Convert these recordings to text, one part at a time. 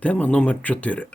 Тема номер 4.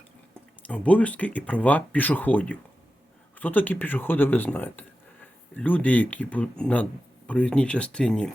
Обов'язки і права пішоходів. Хто такі пішоходи, ви знаєте. Люди, які на проїзній частині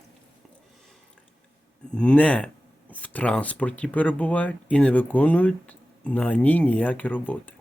не в транспорті перебувають і не виконують на ній ніякі роботи.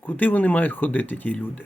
Куди вони мають ходити, ті люди,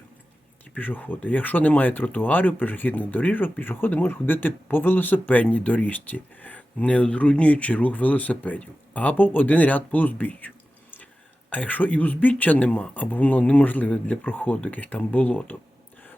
ті пішоходи? Якщо немає тротуарів, пішохідних доріжок, пішоходи можуть ходити по велосипедній доріжці, не зруйнуючи рух велосипедів, або один ряд по узбіччю. А якщо і узбіччя нема, або воно неможливе для проходу, якесь там болото,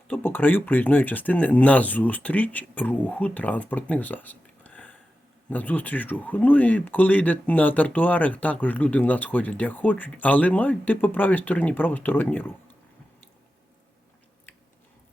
то по краю проїзної частини назустріч руху транспортних засобів. Назустріч руху. Ну і коли йде на тротуарах, також люди в нас ходять як хочуть, але мають йти по правій стороні правосторонній рух.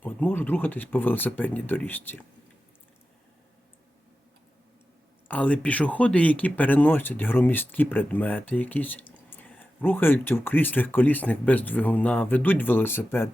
От можуть рухатись по велосипедній доріжці. Але пішоходи, які переносять громісткі предмети, якісь, рухаються в кріслах колісних без двигуна, ведуть велосипед,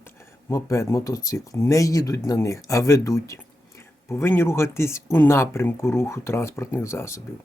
мопед, мотоцикл, не їдуть на них, а ведуть. Повинні рухатись у напрямку руху транспортних засобів.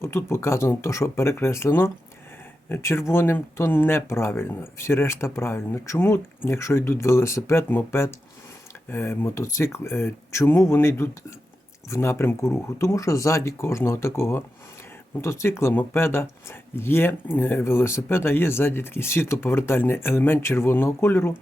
Отут показано те, що перекреслено червоним, то неправильно. Всі решта правильно. Чому, якщо йдуть велосипед, мопед, е, мотоцикл, е, чому вони йдуть в напрямку руху? Тому що ззаді кожного такого мотоцикла, мопеда є е, велосипеда, є ззаді такий світлоповертальний елемент червоного кольору,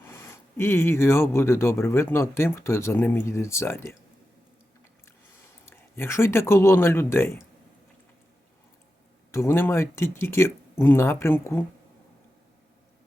і його буде добре видно тим, хто за ними їде ззаді. Якщо йде колона людей, то вони мають йти тільки у напрямку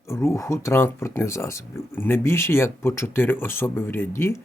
руху транспортних засобів. Не більше як по 4 особи в ряді,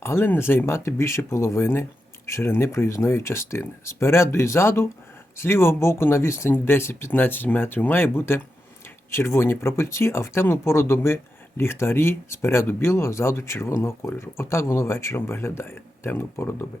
але не займати більше половини ширини проїзної частини. Спереду і ззаду, з лівого боку на відстані 10-15 метрів, має бути червоні прапорці, а в темну пору доби ліхтарі спереду білого, ззаду червоного кольору. Отак воно вечором виглядає, темну пору доби.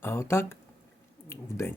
А отак в день.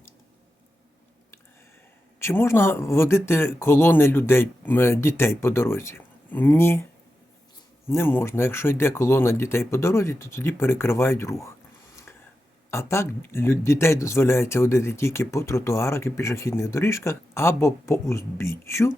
Чи можна водити колони людей, дітей по дорозі? Ні, не можна. Якщо йде колона дітей по дорозі, то тоді перекривають рух. А так дітей дозволяється водити тільки по тротуарах і пішохідних доріжках або по узбіччю,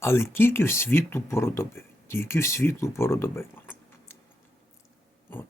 але тільки в світлу пору доби. Тільки в світлу пору доби. От.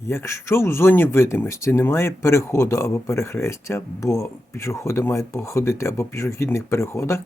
Якщо в зоні видимості немає переходу або перехрестя, бо пішоходи мають походити або в пішохідних переходах,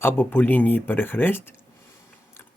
або по лінії перехресть,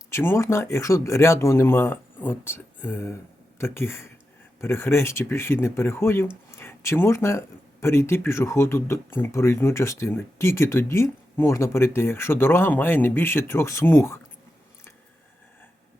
чи можна, якщо рядом нема от, е, таких перехрест пішохідних переходів, чи можна перейти пішоходу до проїзну частину? Тільки тоді можна перейти, якщо дорога має не більше трьох смуг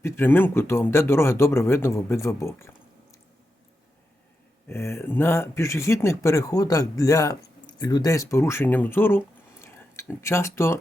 під прямим кутом, де дорога добре видно в обидва боки. Е, На пішохідних переходах для людей з порушенням зору часто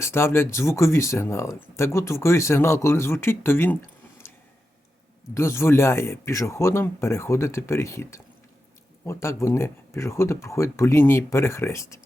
ставлять звукові сигнали. Так от звуковий сигнал, коли звучить, то він дозволяє пішоходам переходити перехід. Отак вони, пішоходи, проходять по лінії перехресть.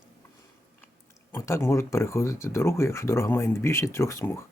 Отак можуть переходити дорогу, якщо дорога має не більше трьох смуг.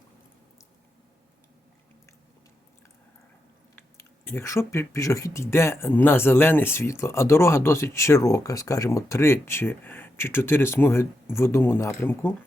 Якщо пішохід йде на зелене світло, а дорога досить широка, скажімо, 3 чи, чи 4 смуги в одному напрямку,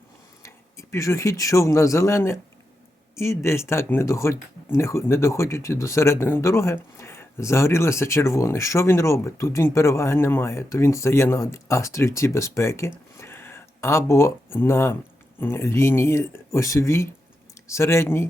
і пішохід йшов на зелене, і десь так, не, доходь, не, доходячи до середини дороги, загорілося червоне. Що він робить? Тут він переваги не має. То він стає на острівці безпеки або на лінії осьовій середній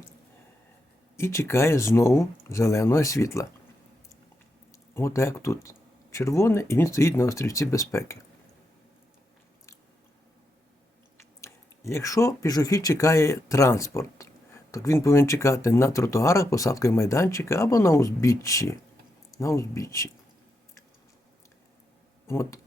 і чекає знову зеленого світла. От як тут червоне, і він стоїть на острівці безпеки. Якщо пішохід чекає транспорт, то він повинен чекати на тротуарах, посадкові майданчики або на узбіччі. На узбіччі. От.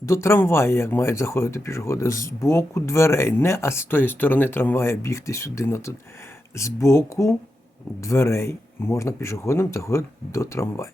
До трамваю, як мають заходити пішоходи, з боку дверей, не а з тої сторони трамвая бігти сюди на тут. З боку дверей можна пішоходом заходити до трамвая.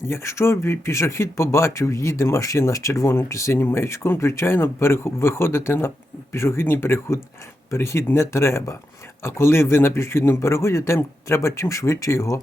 Якщо пішохід побачив, їде машина з червоним чи синім маячком, звичайно, виходити на пішохідний перехід, перехід не треба. А коли ви на пішохідному переході, тим треба чим швидше його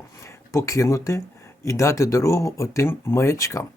покинути і дати дорогу отим маячкам.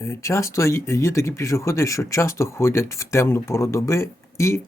Е, Часто є- є такі пішоходи, що часто ходять в темну пору доби і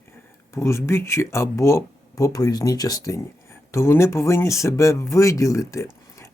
по узбіччі або по проїзній частині. То вони повинні себе виділити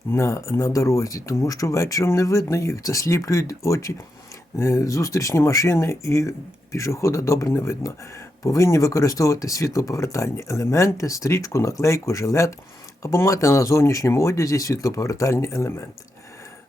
на, на дорозі, тому що вечором не видно їх, засліплюють очі, е, зустрічні машини і пішохода добре не видно. Повинні використовувати світлоповертальні елементи, стрічку, наклейку, жилет або мати на зовнішньому одязі світлоповертальні елементи.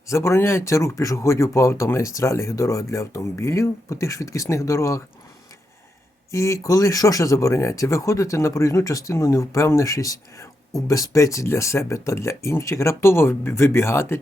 Забороняється рух пішоходів по автомагістралях і дорогах для автомобілів по тих швидкісних дорогах. І коли що ще забороняється? Виходити на проїзну частину, не впевнившись у безпеці для себе та для інших, раптово вибігати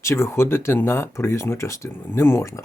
чи виходити на проїзну частину. Не можна.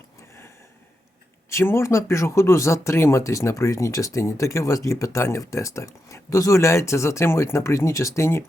Чи можна пішоходу затриматись на проїзній частині? Таке у вас є питання в тестах. Дозволяється затримувати на проїзній частині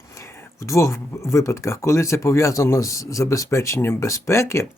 в двох випадках, коли це пов'язано з забезпеченням безпеки,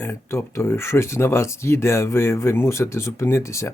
е, тобто щось на вас їде, а ви, ви мусите зупинитися.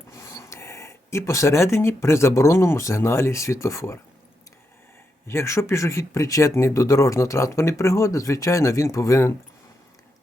І посередині при забороненому сигналі світлофора. Якщо пішохід причетний до дорожньо-транспортної пригоди, звичайно, він повинен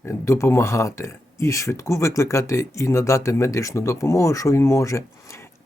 допомагати і швидку викликати, і надати медичну допомогу, що він може,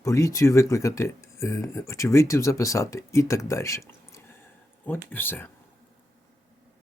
поліцію викликати, е, очевидців записати і так далі. От і все.